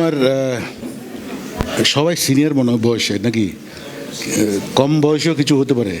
আমার সবাই সিনিয়র মনে হয় বয়সে, নাকি? কম বয়সেও কিছু হতে পারে।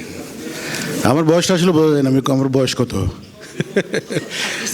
আমার বয়সটা আসলে বোঝা যায় না, আমি, আমার বয়স কত।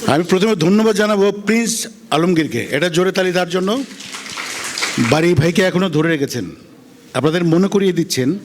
আমি প্রথমে ধন্যবাদ জানাব প্রিন্স আলমগীরকে। এটা জোরে তালি তার জন্য। বাড়ি ভাইকে এখনও ধরে রেখেছেন। আপনাদের মনে করিয়ে দিচ্ছেন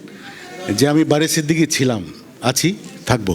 যে আমি বাড়ির সিদ্দিকি ছিলাম। আছি, থাকব।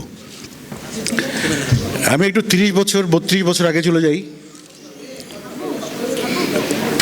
আমি একটু তিরিশ বছর, বত্রিশ বছর আগে চলে যাই।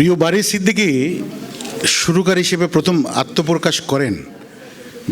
প্রিয় বাড়ির সিদ্দিকি শুরুকার হিসেবে প্রথম আত্মপ্রকাশ করেন,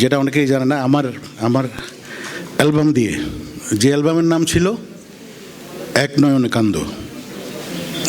যেটা অনেকেই জানে না, আমার আমার অ্যালবাম দিয়ে। যে অ্যালবামের নাম ছিল এক নয়নে কান্দ,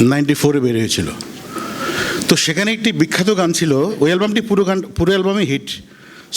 নাইনটি ফোরে বের হয়েছিল তো সেখানে একটি বিখ্যাত গান ছিল, ওই অ্যালবামটি পুরো গান, পুরো অ্যালবামে hit,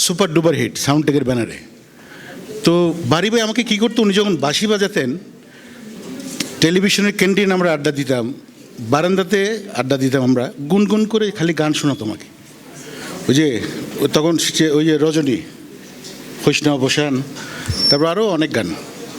super duper hit sound টেকের ব্যানারে। তো বাড়ি ভাই আমাকে কী করতো, উনি যখন বাঁশি বাজাতেন, টেলিভিশনের ক্যান্টিন আমরা আড্ডা দিতাম বারান্দাতে আড্ডা দিতাম আমরা, গুনগুন করে খালি গান শোনাতো আমাকে। ওই যে, তখন ওই যে রজনী হৈষ্ণব বসান, তারপর আরও অনেক গান,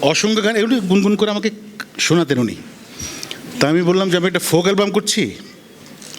অসংখ্য গান, এগুলো গুনগুন করে আমাকে শোনাতেন উনি। তা আমি বললাম যে আমি একটা ফোক অ্যালবাম করছি,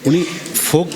উনি ফোক,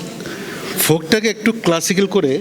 ফোকটাকে একটু ক্লাসিক্যাল করে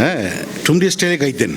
হ্যাঁ ঠুমরি স্টাইলে গাইতেন,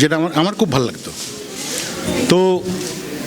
যেটা আমার আমার খুব ভালো লাগতো। তো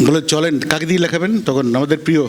বলে, চলেন, কাকে দিয়ে লেখাবেন? তখন আমাদের প্রিয়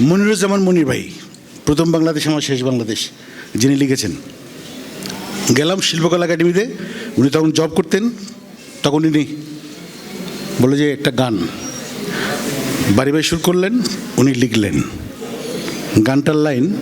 মনিরুজ্জামান মনির ভাই, প্রথম বাংলাদেশ, আমার শেষ বাংলাদেশ, যিনি লিখেছেন। গেলাম শিল্পকলা একাডেমিতে, উনি তখন জব করতেন, তখন উনি বলে যে, একটা গান। বাড়ি বাড়ি শুরু করলেন, উনি লিখলেন। গানটার লাইন,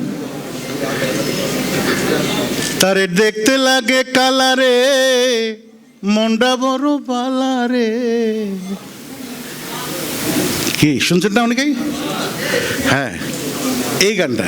তারে দেখতে লাগে কালারে মন্ডা বড় পালারে কি, শুনছেন না অনেকেই? হ্যাঁ এই গানটা।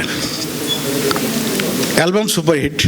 অ্যালবাম সুপারহিট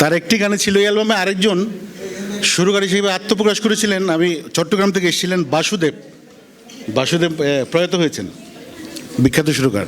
তার একটি গানে ছিল এই অ্যালবামে আরেকজন সুরকার হিসেবে আত্মপ্রকাশ করেছিলেন। আমি চট্টগ্রাম থেকে এসেছিলেন বাসুদেব। বাসুদেব প্রয়াত হয়েছেন। বিখ্যাত সুরকার।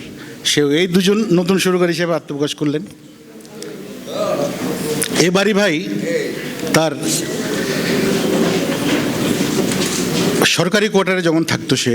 সে এই দুজন নতুন সুরকার হিসেবে আত্মপ্রকাশ করলেন। এবারই ভাই তার সরকারি কোয়ার্টারে যখন থাকতো সে,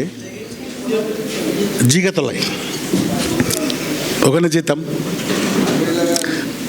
জিগাতলায়। ওখানে যেতাম।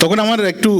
তখন আমার একটু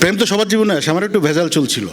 প্রেম তো সবার জীবনে আসে, আমার একটু ভেজাল চলছিল।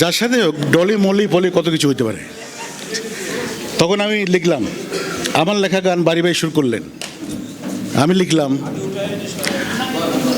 যার সাথে হোক, ডলি, মলি, পলি, কত কিছু হইতে পারে। তখন আমি লিখলাম, আমার লেখা গান বাড়ি বাড়ি শুরু করলেন। আমি লিখলাম,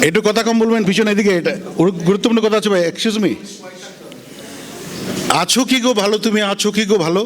একটু কথা কম বলবেন, পিছনে এদিকে, এটা গুরুত্বপূর্ণ কথা আছে ভাই এক্সকিউজ মি আছো কি গো ভালো? তুমি আছো কি গো ভালো?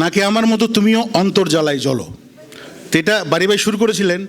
নাকি আমার মতো তুমিও অন্তর জ্বালাই জ্বলো? তো এটা বাড়ি বাড়ি শুরু করেছিলেন।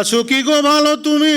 আছো কি গো ভালো তুমি?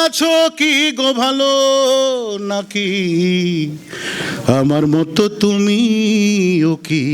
আছো কি গো ভালো নাকি? আমার মতো তুমিও কি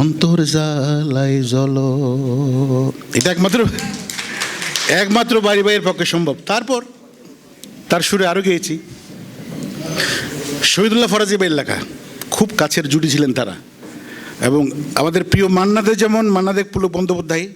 অন্তর জ্বালাই জ্বলো? এটা একমাত্র একমাত্র বাড়ি বাইয়ের পক্ষে সম্ভব। তারপর তার সুরে আরও গিয়েছি। শহীদুল্লাহ ফরাজি বাইয়ের লেখা, খুব কাছের জুটি ছিলেন তারা। এবং আমাদের প্রিয় মান্নাদে যেমন মান্নাদে পুলক বন্দ্যোপাধ্যায়,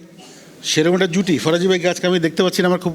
সেরকম একটা জুটি ফরাজি ভাইকে আজকে আমি দেখতে পাচ্ছি না, আমার খুব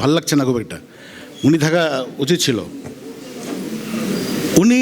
ভালো লাগছে না খুব একটা। উনি থাকা উচিত ছিল। উনি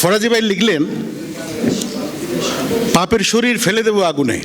ফরাজি ভাই লিখলেন, পাপের শরীর ফেলে দেবো আগুনে।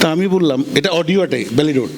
তা আমি বললাম, এটা অডিওটাই ব্যালি রোড।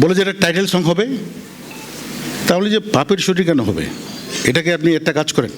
বলে যে এটা টাইটেল সং হবে তাহলে যে পাপের শরীর কেন হবে? এটাকে আপনি একটা কাজ করেন।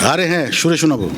আরে হ্যাঁ সুরে শোনাবো।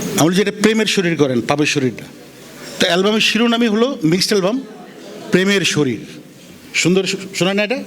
আমি বলি যে এটা প্রেমের শরীর করেন, পাপের শরীরটা। তো অ্যালবামের শিরোনামই হলো মিক্সড অ্যালবাম, প্রেমের শরীর। সুন্দর শো- শোনায় না এটা?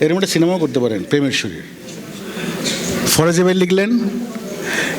এরকম একটা সিনেমাও করতে পারেন, প্রেমের শরীর। ফরাজি ভাই লিখলেন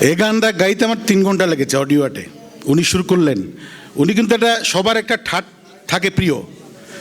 এই গানটা গাইতে আমার তিন ঘণ্টা লেগেছে অডিওতে উনি শুরু করলেন। উনি কিন্তু একটা সবার একটা ঠাট থাকে প্রিয়।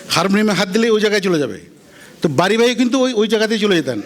হারমোনিয়ামে হাত দিলেই ওই জায়গায় চলে যাবে। তো বাড়ি ভাই কিন্তু ওই ওই জায়গাতেই চলে যেতেন।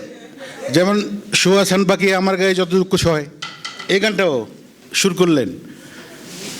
যেমন সুহাসান পাখি আমার গায়ে যত দুঃখ সয় এই গানটাও শুরু করলেন।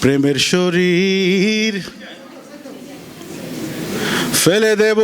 প্রেমের শরীর ফেলে দেব।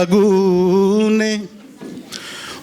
আগুনে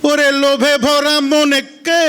ওরে লোভে ভরা মনে কে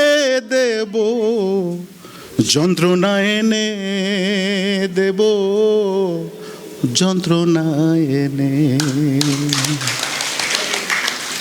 দেব? যন্ত্রণা এনে দেব, যন্ত্রণা এনে।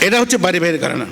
এটা হচ্ছে বাড়ি বাইরের ঘরানা।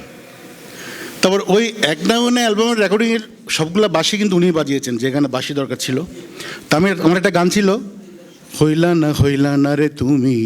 তারপর ওই এক নামনে অ্যালবামের রেকর্ডিংয়ের সবগুলো বাসি কিন্তু উনি বাজিয়েছেন যেখানে বাসি দরকার ছিল। তা আমি আমার একটা গান ছিল, হইলা না হইলা না রে তুমি,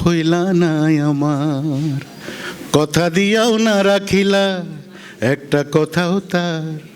হইলা না আমার। কথা দিয়াও না রাখিলা, একটা কথাও তার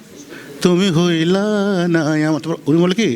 তুমি হইলা না আমার উনি বলে কি,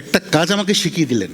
একটা কাজ আমাকে শিখিয়ে দিলেন।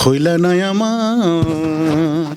হইলা না আমার।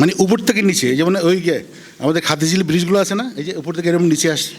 মানে উপর থেকে নিচে যেমন ওই গে আমাদের খাতিঝিল ব্রিজগুলো আছে না, এই যে উপর থেকে এরকম নিচে আসে।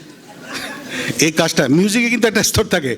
এই কাজটা, মিউজিকে কিন্তু একটা স্তর থাকে।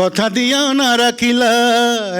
কথা দিয়া না রাখিলা,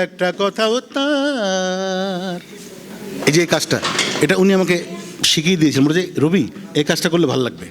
একটা কথাও তার এই যে এই কাজটা, এটা উনি আমাকে শিখিয়ে দিয়েছিলেন বলে যে, রবি, এই কাজটা করলে ভালো লাগবে।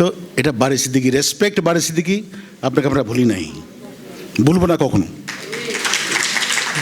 তো এটা বারে সিদ্দিকি রেসপেক্ট বারে সিদ্দিকি, আপনাকে আমরা ভুলি নাই। ভুলবো না কখনো।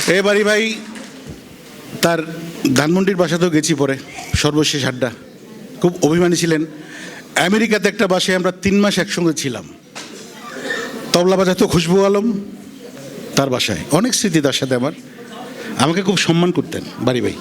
এ এবারই ভাই, তার ধানমন্ডির বাসাতেও গেছি পরে, সর্বশেষ আড্ডা। খুব অভিমানী ছিলেন। আমেরিকাতে একটা বাসায় আমরা তিন মাস একসঙ্গে ছিলাম। তবলা বাজাতো খুশবু আলম, তার বাসায়। অনেক স্মৃতি তার সাথে আমার। আমাকে খুব সম্মান করতেন, বাড়ি ভাই।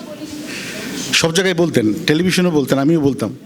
সব জায়গায় বলতেন, টেলিভিশনও বলতেন, আমিও বলতাম।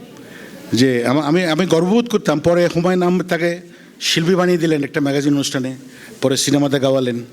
যে আমি আমি গর্ববোধ করতাম। পরে হুমায়ুন আহমেদ তাকে শিল্পী বানিয়ে দিলেন একটা ম্যাগাজিন অনুষ্ঠানে। পরে সিনেমাতে গাওয়ালেন।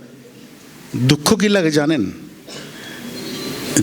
দুঃখ কী লাগে জানেন?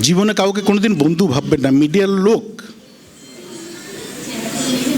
জীবনে কাউকে কোনোদিন বন্ধু ভাববেন না। মিডিয়ার লোক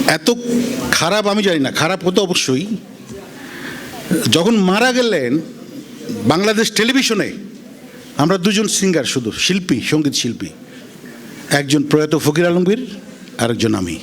এত খারাপ, আমি জানি না, খারাপ হতো অবশ্যই। যখন মারা গেলেন বাংলাদেশ টেলিভিশনে, আমরা দুজন সিঙ্গার শুধু, শিল্পী, সংগীত শিল্পী। একজন প্রয়াত ফকির আলমগীর, আরেকজন আমি।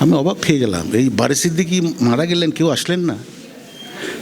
আমি অবাক খেয়ে গেলাম। এই বারে সিদ্দিকি মারা গেলেন, কেউ আসলেন না।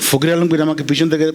ফকির আলমগীর আমাকে পিছন থেকে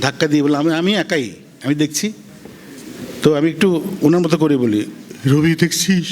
ধাক্কা দিয়ে বললাম আমি আমি একাই, আমি দেখছি। তো আমি একটু ওনার মতো করে বলি, রবি, দেখছিস?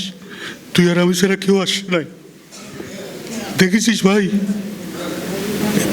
তুই আর আমি ছাড়া কেউ আসে নাই। দেখেছিস ভাই?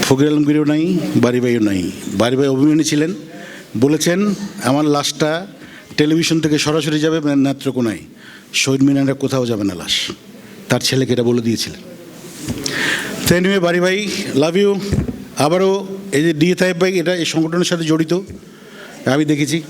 ফকির আলমগীরও নাই বাড়ি ভাইও নাই। বাড়ি ভাই অভিমানী ছিলেন। বলেছেন, আমার লাশটা টেলিভিশন থেকে সরাসরি যাবে নেত্রকোনায়। শহীদ মিনারে কোথাও যাবে না লাশ। তার ছেলেকে এটা বলে দিয়েছিলেন। তো anyway, বাড়ি ভাই লাভ ইউ আবারও এই যে ডি তাইব ভাই এটা এই সংগঠনের সাথে জড়িত। আমি দেখেছি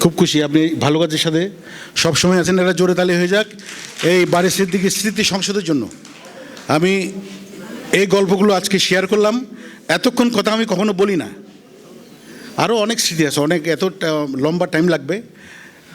খুব খুশি। আপনি ভালো কাজের সাথে সব সময় আছেন এটা জোরে তালে হয়ে যাক। এই বাড়ির স্মৃতি স্মৃতি সংসদের জন্য। আমি এই গল্পগুলো আজকে শেয়ার করলাম। এতক্ষণ কথা আমি কখনো বলি না। আরও অনেক স্মৃতি আছে অনেক এত লম্বা টাইম লাগবে।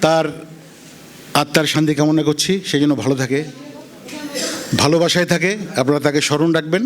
তার আত্মার শান্তি কামনা করছি সেই জন্য ভালো থাকে। ভালোবাসায় থাকে, আপনারা তাকে স্মরণ রাখবেন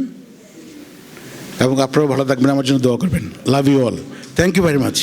এবং আপনারাও ভালো থাকবেন, আমার জন্য দোয়া করবেন। Love you all thank you very much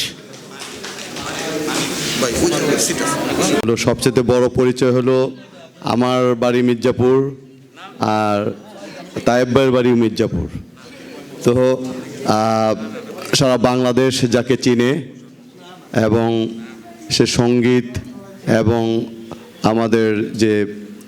সবচেয়ে বড় পরিচয় হলো আমার বাড়ি মির্জাপুর আর তায়েব ভাইয়ের বাড়ি মির্জাপুর। তো সারা বাংলাদেশ যাকে চিনে এবং সে সংগীত এবং আমাদের যে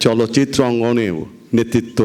চলচ্চিত্র অঙ্গনেও নেতৃত্ব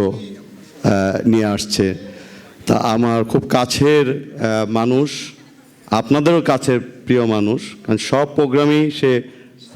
নিয়ে আসছে। তা আমার খুব কাছের মানুষ, আপনাদেরও কাছের প্রিয় মানুষ, কারণ সব প্রোগ্রামই সে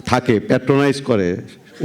থাকে প্যাট্রোনাইজ করে,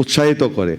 উৎসাহিত করে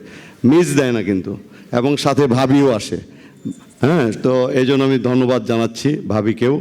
মিস দেয় না কিন্তু, এবং সাথে ভাবিও আসে। হ্যাঁ তো এই জন্য আমি ধন্যবাদ জানাচ্ছি ভাবিকেও,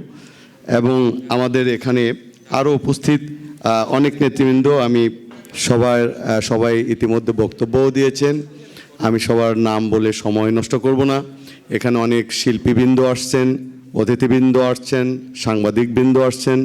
এবং আমাদের এখানে আরও উপস্থিত অনেক নেতৃবৃন্দ আমি সবার সবাই ইতিমধ্যে বক্তব্যও দিয়েছেন। আমি সবার নাম বলে সময় নষ্ট করব না। এখানে অনেক শিল্পীবৃন্দ আসছেন অতিথিবৃন্দ আসছেন সাংবাদিকবৃন্দ আসছেন।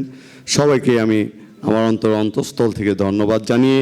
সবাইকে আমি আমার অন্তর অন্তঃস্থল থেকে ধন্যবাদ জানিয়ে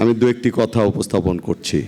আমি দু একটি কথা উপস্থাপন করছি।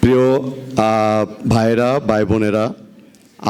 প্রিয় আহ, ভাইয়েরা ভাই বোনেরা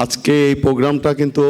আজকে এই প্রোগ্রামটা কিন্তু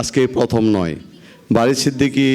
আজকে প্রথম নয়। বাড়ি সিদ্দিকি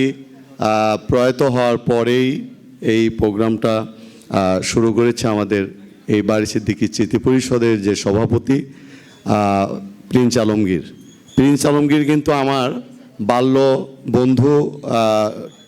প্রয়াত হওয়ার পরেই এই প্রোগ্রামটা শুরু করেছে আমাদের এই বাড়ি সিদ্দিকি স্মৃতি পরিষদের যে সভাপতি প্রিন্স আলমগীর। প্রিন্স আলমগীর কিন্তু আমার বাল্য বন্ধু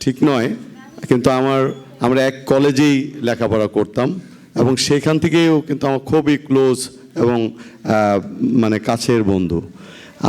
ঠিক নয়, কিন্তু আমার, আমরা এক কলেজেই লেখাপড়া করতাম এবং সেখান থেকেও কিন্তু আমার খুবই ক্লোজ এবং মানে কাছের বন্ধু।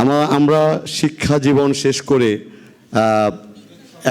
আমরা আমরা শিক্ষা জীবন শেষ করে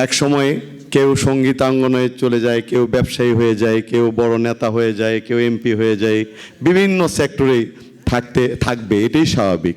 এক সময় কেউ সঙ্গীতাঙ্গনে চলে যায়, কেউ ব্যবসায়ী হয়ে যায়, কেউ বড় নেতা হয়ে যায়, কেউ এমপি হয়ে যায়, বিভিন্ন সেক্টরেই থাকতে, থাকবে, এটাই স্বাভাবিক।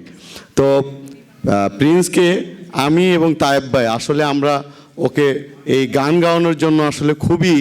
তো প্রিন্সকে আমি এবং তায়েব ভাই, আসলে আমরা ওকে এই গান গাওয়ানোর জন্য আসলে খুবই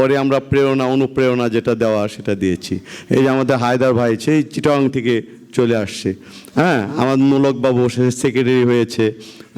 ওরে আমরা প্রেরণা, অনুপ্রেরণা যেটা দেওয়া, সেটা দিয়েছি। এই যে আমাদের হায়দার ভাই, সেই চিটং থেকে চলে আসছে। হ্যাঁ আমার মূলকবাবু, সে সেক্রেটারি হয়েছে।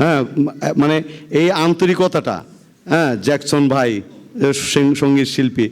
হ্যাঁ মানে এই আন্তরিকতাটা হ্যাঁ জ্যাকসন ভাই সংগীত শিল্পী।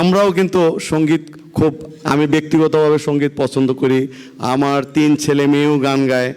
আমরাও কিন্তু সংগীত খুব, আমি ব্যক্তিগতভাবে সংগীত পছন্দ করি। আমার তিন ছেলে মেয়েও গান গায়,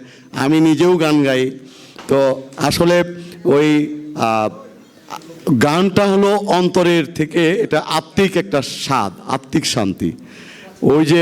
আমি নিজেও গান গাই। তো আসলে ওই গানটা হলো অন্তরের থেকে এটা আত্মিক একটা স্বাদ, আত্মিক শান্তি। ওই যে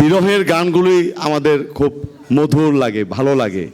বিরহের গানগুলোই আমাদের খুব মধুর লাগে, ভালো লাগে।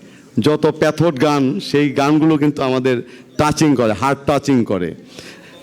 যত প্যাথড গান, সেই গানগুলো কিন্তু আমাদের টাচিং করে হার্ট টাচিং করে।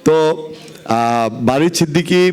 তো বারিক সিদ্দিকি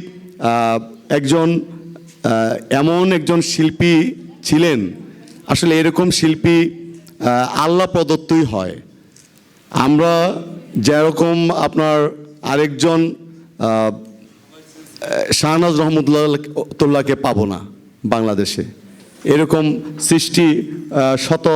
একজন এমন একজন শিল্পী ছিলেন, আসলে এরকম শিল্পী আল্লাহ প্রদত্তই হয়। আমরা যেরকম আপনার আরেকজন শাহনাজ রহমতুল্লাহকে পাবো না বাংলাদেশে। এরকম সৃষ্টি শত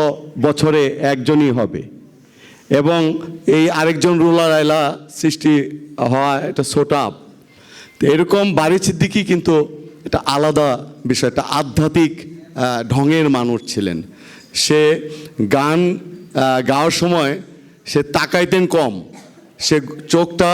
বছরে একজনই হবে। এবং এই আরেকজন রুলার আইলা সৃষ্টি হওয়া এটা সোটাপ তো এরকম বাড়ি সিদ্দিকি কিন্তু এটা আলাদা বিষয়, একটা আধ্যাত্মিক ঢঙের মানুষ ছিলেন। সে গান গাওয়ার সময় সে তাকাইতেন কম। সে চোখটা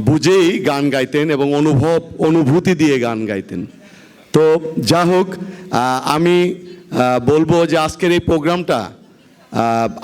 বুঝেই গান গাইতেন এবং অনুভব, অনুভূতি দিয়ে গান গাইতেন। তো যা হোক আমি বলব যে আজকের এই প্রোগ্রামটা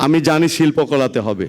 আমি জানি শিল্পকলাতে হবে।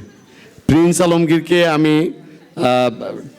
প্রিন্স আলমগীরকে আমি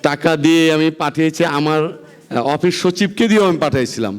টাকা দিয়ে আমি পাঠিয়েছি, আমার অফিস সচিবকে দিয়েও আমি পাঠিয়েছিলাম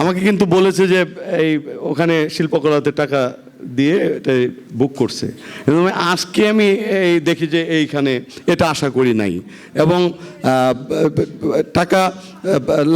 আমাকে কিন্তু বলেছে যে এই, ওখানে শিল্পকলাতে টাকা দিয়ে এটা বুক করছে। আজকে আমি এই দেখি যে এইখানে এটা আশা করি নাই। এবং টাকা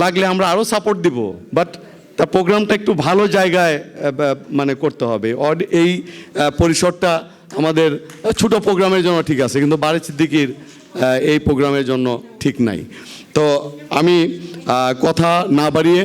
লাগলে আমরা আরও সাপোর্ট দিব। বাট তা প্রোগ্রামটা একটু ভালো জায়গায় মানে করতে হবে। এই পরিসরটা আমাদের ছোট প্রোগ্রামের জন্য ঠিক আছে। কিন্তু বারে সিদ্দিকির এই প্রোগ্রামের জন্য ঠিক নাই। তো আমি কথা না বাড়িয়ে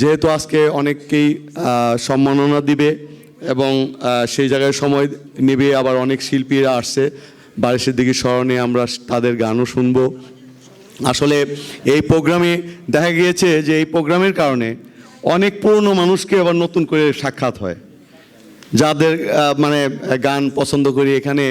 যেহেতু আজকে অনেককেই সম্মাননা দিবে এবং সেই জায়গায় সময় নেবে আবার অনেক শিল্পীরা আসছে। বারে সিদ্দিকির স্মরণে আমরা তাদের গানও শুনব। আসলে এই প্রোগ্রামে দেখা গিয়েছে যে এই প্রোগ্রামের কারণে অনেক পুরনো মানুষকে আবার নতুন করে সাক্ষাৎ হয়। যাদের মানে গান পছন্দ করি এখানে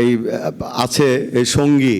এই আছে এই সঙ্গী।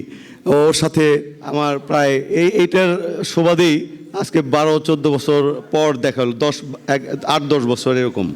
ওর সাথে আমার প্রায় এই, এইটার সুবাদেই আজকে বারো চোদ্দ বছর পর দেখা হলো, দশ, এক, আট, দশ বছর এরকম।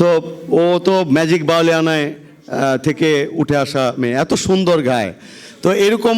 তো ও তো ম্যাজিক বাউলিয়ানায় থেকে উঠে আসা মেয়ে। এত সুন্দর গায়। তো এরকম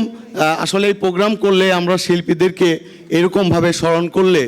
আসলে এই প্রোগ্রাম করলে আমরা শিল্পীদেরকে এরকমভাবে স্মরণ করলে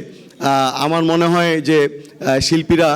আমার মনে হয় যে শিল্পীরা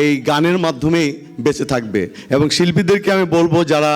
এই গানের মাধ্যমেই বেঁচে থাকবে। এবং শিল্পীদেরকে আমি বলব যারা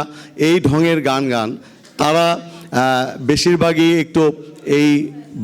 এই ঢঙের গান গান, তারা বেশিরভাগই একটু এই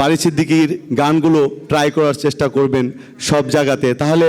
বাড়ি সিদ্দিকির গানগুলো ট্রাই করার চেষ্টা করবেন সব জায়গাতে। তাহলে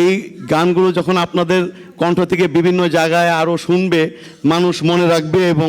এই গানগুলো যখন আপনাদের কণ্ঠ থেকে বিভিন্ন জায়গায় আরও শুনবে, মানুষ মনে রাখবে এবং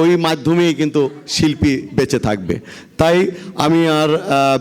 ওই মাধ্যমেই কিন্তু শিল্পী বেঁচে থাকবে। তাই আমি আর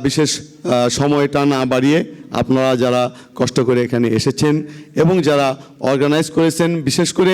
বিশেষ সময়টা না বাড়িয়ে আপনারা যারা কষ্ট করে এখানে এসেছেন এবং যারা অর্গানাইজ করেছেন, বিশেষ করে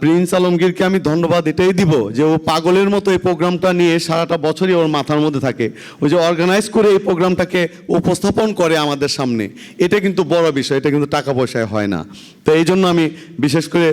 প্রিন্স আলমগীরকে আমি ধন্যবাদ এটাই দিব যে ও পাগলের মতো এই প্রোগ্রামটা নিয়ে সারাটা বছরই ওর মাথার মধ্যে থাকে। ওই যে অর্গানাইজ করে এই প্রোগ্রামটাকে উপস্থাপন করে আমাদের সামনে, এটা কিন্তু বড় বিষয়, এটা কিন্তু টাকা পয়সায় হয় না। তো এই জন্য আমি বিশেষ করে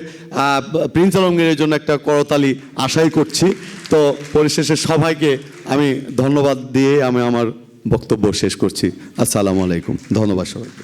প্রিন্স আলমগীরের জন্য একটা করতালি আশাই করছি। তো পরিশেষে সবাইকে আমি ধন্যবাদ দিয়ে আমি আমার বক্তব্য শেষ করছি। আসসালামু আলাইকুম, ধন্যবাদ সবাইকে।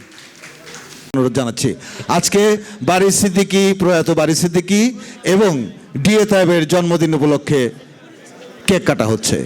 অনুরোধ জানাচ্ছি, আজকে বারি সিদ্দিকি, প্রয়াত বারি সিদ্দিকি এবং ডিএ তাইবের জন্মদিন উপলক্ষে কেক কাটা হচ্ছে।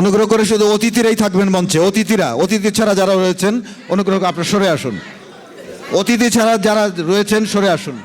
অনুগ্রহ করে শুধু অতিথিরাই থাকবেন মঞ্চে। অতিথিরা, অতিথি ছাড়া যারা রয়েছেন, অনুগ্রহ করে আপনার সরে আসুন। অতিথি ছাড়া যারা রয়েছেন, সরে আসুন।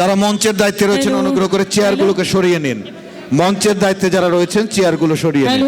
যারা মঞ্চের দায়িত্বে রয়েছেন অনুগ্রহ করে চেয়ারগুলোকে সরিয়ে নিন। মঞ্চের দায়িত্বে যারা রয়েছেন চেয়ারগুলো সরিয়ে নিন।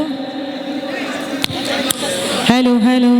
হ্যালো হ্যালো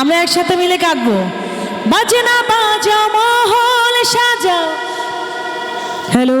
আমরা একসাথে মিলে কাঁদবো বাজে না বাজা মহল সাজা হ্যালো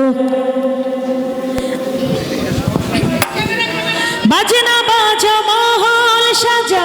বাজে না বাজা মহল সাজা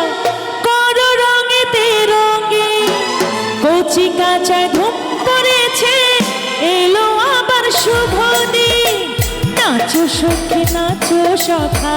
সখী নাচো সখা,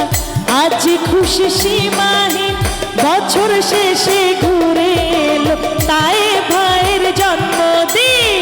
আজ খুশি সীমাহীন, বছর শেষে ঘুরে এলো। তাই ভাইয়ের জন্মদিন,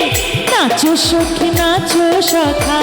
নাচো সখী, নাচো সখা,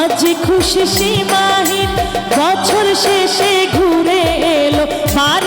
আজ খুশি সীমাহীন, বছর শেষে ঘুরে এলো। বাড়ি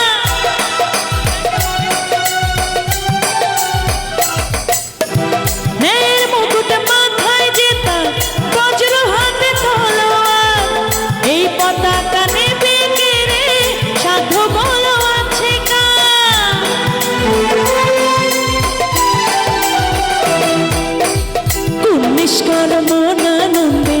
কুর্নিশ কর মন আনন্দে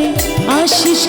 আশিস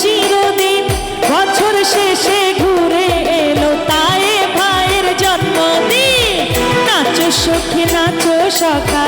চিরদিন। বছর শেষে ঘুরে এলো তাই ভাইয়ের জন্মদিন। নাচো সখী, নাচো সখা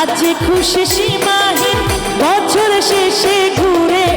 আজ খুশি সীমাহীন। বছর শেষে ঘুরে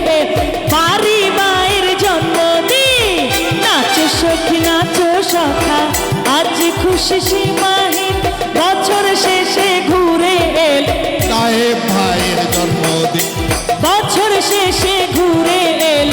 পারি মায়ের জন্মদিন। নাচো সখী, নাচো সখা আজ খুশি সীমাহীন শেষে ঘুরে এল।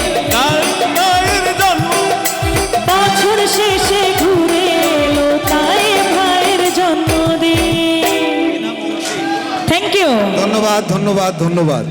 বছর শেষে ঘুরে এলো তাই ভাইয়ের জন্মদিন। থ্যাংক ইউ ধন্যবাদ ধন্যবাদ ধন্যবাদ।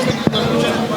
committee resolution